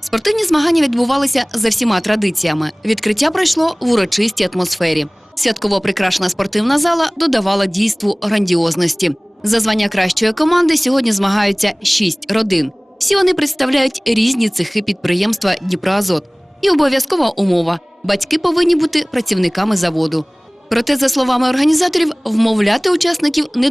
Спортивні змагання відбувалися за всіма традиціями. Відкриття пройшло в урочистій атмосфері. Святково прикрашена спортивна зала додавала дійству грандіозності. За звання кращої команди сьогодні змагаються шість родин. Всі вони представляють різні цехи підприємства Дніпроазот. І обов'язкова умова: батьки повинні бути працівниками заводу. Проте, за словами організаторів, вмовляти учасників не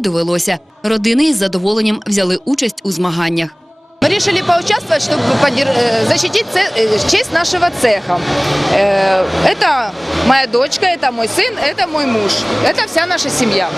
довелося. Родини із задоволенням взяли участь у змаганнях. Мы решили поучаствовать, чтобы подер- э, защитить це- э, честь нашего цеха. Э, Это моя дочка, это мой сын, это мой муж. Это вся наша семья.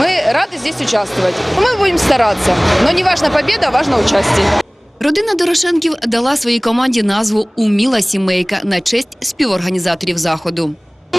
Мы рады здесь участвовать. Мы будем стараться. Но не важна победа, важно участие. Родина Дорошенків дала своїй команді назву Уміла сімейка на честь співорганізаторів заходу.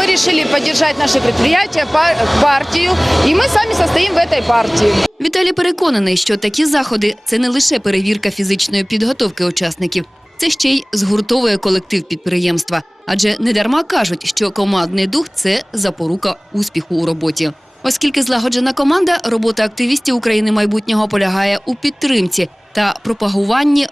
Мы решили поддержать наше предприятие, пар- партию, и мы сами состоим в этой партии. Віталій переконаний, що такі заходи це не лише перевірка фізичної підготовки учасників, це ще й згуртовує колектив підприємства. Адже недарма кажуть, що командний дух це запорука успіху у роботі. Оскільки злагоджена команда, робота активістів України майбутнього полягає у підтримці та пропагуванні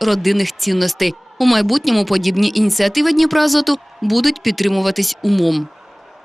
родинних цінностей. У майбутньому подібні ініціативи Дніпроазоту будуть підтримуватись умом.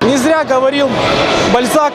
Не зря говорил Бальзак,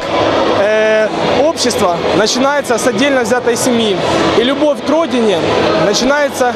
э, общество начинается с отдельно взятой семьи. И любовь к родине начинается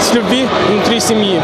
с любви внутри семьи.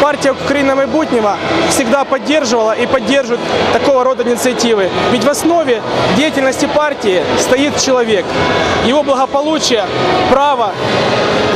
Партия Украина Майбутнего всегда поддерживала и поддерживает такого рода инициативы. Ведь в основе деятельности партии стоит человек, его благополучие, право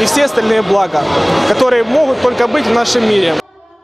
и все остальные блага, которые могут только быть в нашем мире.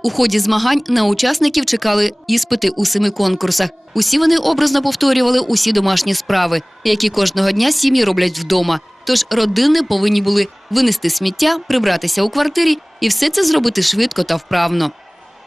У ході змагань на учасників чекали іспити у семи конкурсах. Усі вони образно повторювали усі домашні справи, які кожного дня сім'ї роблять вдома. Тож родини повинні були винести сміття, прибратися у квартирі і все це зробити швидко та вправно.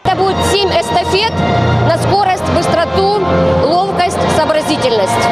Это будет 7 эстафет на скорость, быстроту, ловкость, сообразительность.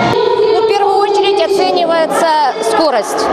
Ну, в первую очередь оценивается скорость,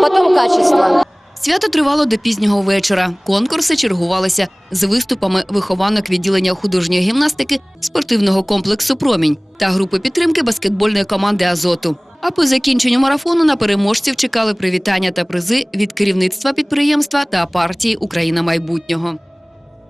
потом качество. Свято тривало до пізнього вечора. Конкурси чергувалися з виступами вихованок відділення художньої гімнастики спортивного комплексу Промінь та групи підтримки баскетбольної команди Азоту. А по закінченню марафону на переможців чекали привітання та призи від керівництва підприємства та партії Україна майбутнього.